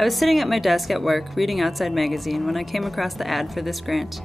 I was sitting at my desk at work reading Outside Magazine when I came across the ad for this grant.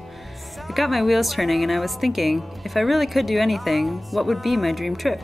It got my wheels turning, and I was thinking if I really could do anything, what would be my dream trip?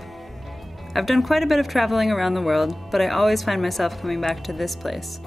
I've done quite a bit of traveling around the world, but I always find myself coming back to this place.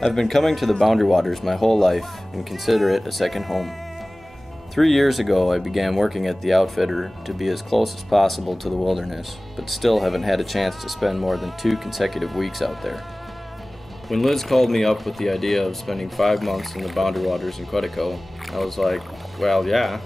I've been coming to the Boundary Waters my whole life and consider it a second home. Three years ago, I began working at the outfitter to be as close as possible to the wilderness, but still haven't had a chance to spend more than two consecutive weeks out there. When Liz called me up with the idea of spending five months in the Boundary Waters in Quetico, I was like, well, yeah.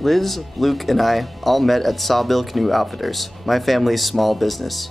Liz, Luke, and I all met at Sawbill Canoe Outfitters, my family's small business.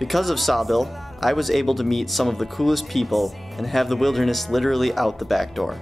Because of Sawbill, I was able to meet some of the coolest people and have the wilderness literally out the back door.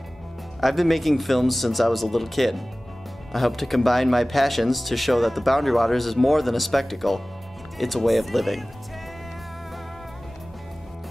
I've been making films since I was a little kid. I hope to combine my passions to show that the Boundary Waters is more than a spectacle, it's a way of living.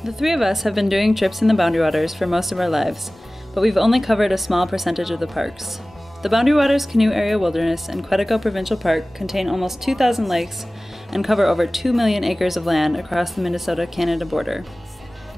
The three of us have been doing trips in the Boundary Waters for most of our lives, but we've only covered a small percentage of the parks. The Boundary Waters Canoe Area Wilderness and Quetico Provincial Park contain almost 2,000 lakes and cover over 2 million acres of land across the Minnesota Canada border.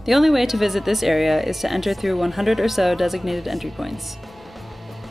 The only way to visit this area is to enter through 100 or so designated entry points.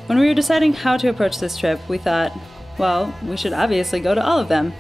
When we were deciding how to approach this trip, we thought, well, we should obviously go to all of them.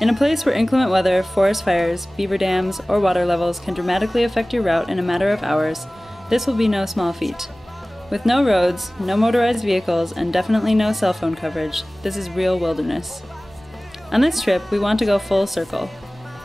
In a place where inclement weather, forest fires, beaver dams, or water levels can dramatically affect your route in a matter of hours, this will be no small feat. With no roads, no motorized vehicles, and definitely no cell phone coverage, this is real wilderness. On this trip, we want to go full circle,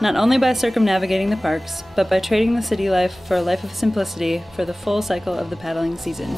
not only by circumnavigating the parks, but by trading the city life for a life of simplicity for the full cycle of the paddling season.